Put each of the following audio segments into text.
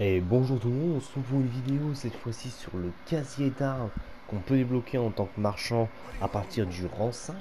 Et bonjour tout le monde, on se retrouve pour une vidéo cette fois-ci sur le casier d'armes qu'on peut débloquer en tant que marchand à partir du rang 5.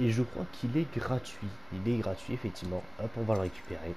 Et je crois qu'il est gratuit. Il est gratuit effectivement. Hop, on va le récupérer.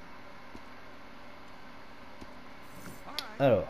Alors.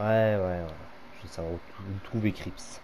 Ouais, ouais, ouais. Je sais où trouver Crips.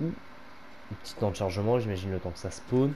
Où? Un petit temps de chargement, j'imagine le temps que ça spawn.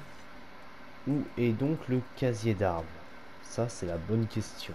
Où est donc le casier d'armes Ça, c'est la bonne question.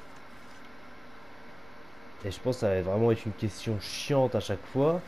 Et je pense que ça va vraiment être une question chiante à chaque fois.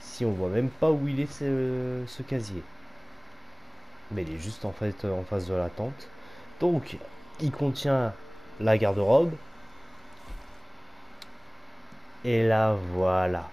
Si on voit même pas où il est ce, casier. Mais il est juste en fait en face de la tente. Donc, il contient la garde-robe. Et là, voilà.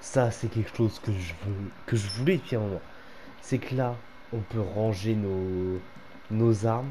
Ça, c'est quelque chose que je veux, que je voulais depuis un moment c'est que là, on peut ranger nos armes.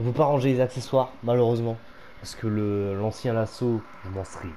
On peut pas ranger les accessoires, malheureusement. Parce que l'ancien lasso, je m'en serais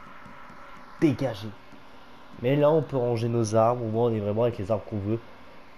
dégagé. Mais là, on peut ranger nos armes. Au moins, on est vraiment avec les armes qu'on veut.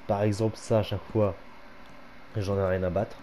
Par exemple, ça, à chaque fois, j'en ai rien à battre.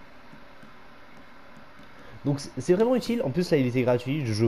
Donc, c'est vraiment utile. En plus, là, il était gratuit. Je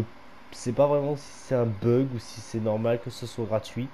sais pas vraiment si c'est un bug ou si c'est normal que ce soit gratuit.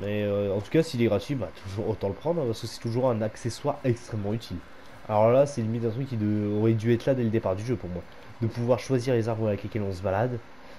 Mais euh, en tout cas, s'il est gratuit, bah, toujours autant le prendre, hein, parce que c'est toujours un accessoire extrêmement utile. Alors là, c'est limite un truc qui aurait dû être là dès le départ du jeu pour moi. De pouvoir choisir les arbres avec lesquels on se balade.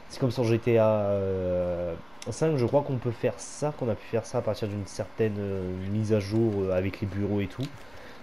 C'est comme sur GTA euh, 5, je crois qu'on peut faire ça, qu'on a pu faire ça à partir d'une certaine euh, mise à jour euh, avec les bureaux et tout.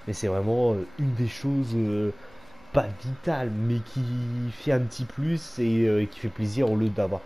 Mais c'est vraiment une des choses pas vitales, mais qui fait un petit plus et qui fait plaisir au lieu d'avoir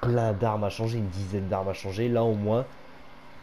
plein d'armes à changer, une dizaine d'armes à changer. Là, au moins,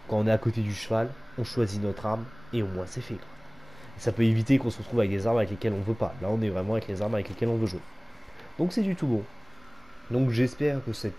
quand on est à côté du cheval, on choisit notre arme et au moins c'est fait. Ça peut éviter qu'on se retrouve avec des armes avec lesquelles on veut pas. Là, on est vraiment avec les armes avec lesquelles on veut jouer. Donc, c'est du tout bon. Donc, j'espère que cette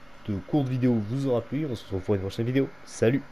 courte vidéo vous aura plu. On se retrouve pour une prochaine vidéo. Salut